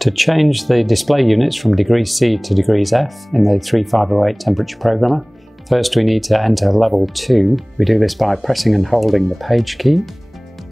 To change the display units from degrees C to degrees F in the 3508 temperature programmer, first we need to enter level 2. We do this by pressing and holding the page key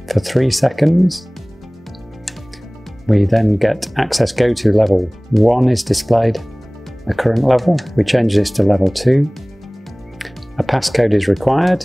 for 3 seconds. We then get access go to level 1 is displayed, the current level. We change this to level 2. A passcode is required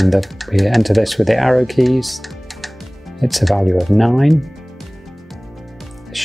and we enter this with the arrow keys. It's a value of 9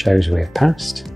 shows we have passed.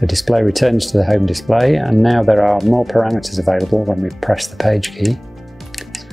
The display returns to the home display and now there are more parameters available when we press the page key.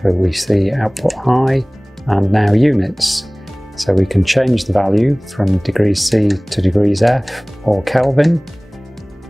So we see output high and now units. So we can change the value from degrees C to degrees F or Kelvin.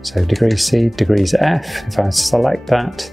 So degrees C, degrees F, if I select that,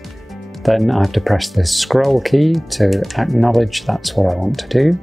then I have to press the scroll key to acknowledge that's what I want to do.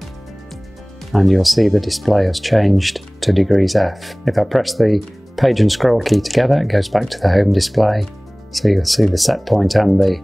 And you'll see the display has changed to degrees F. If I press the page and scroll key together, it goes back to the home display. So you'll see the set point and the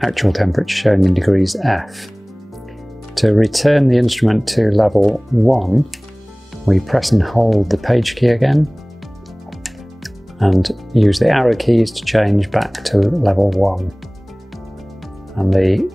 actual temperature showing in degrees F. To return the instrument to level 1, we press and hold the page key again and use the arrow keys to change back to level 1 and the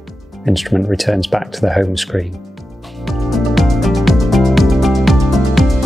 instrument returns back to the home screen.